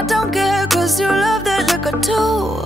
I don't care Cause you love that liquor too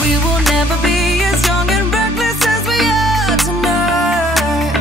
We will never be as young and reckless as we are tonight.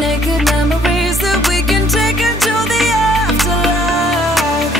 Naked memories that we can take into the afterlife.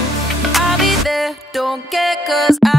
I'll be there, don't care cause I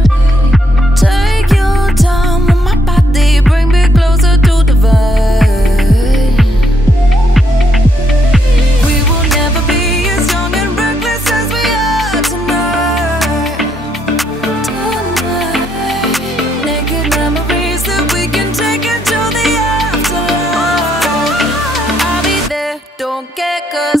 get cosa.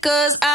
cause I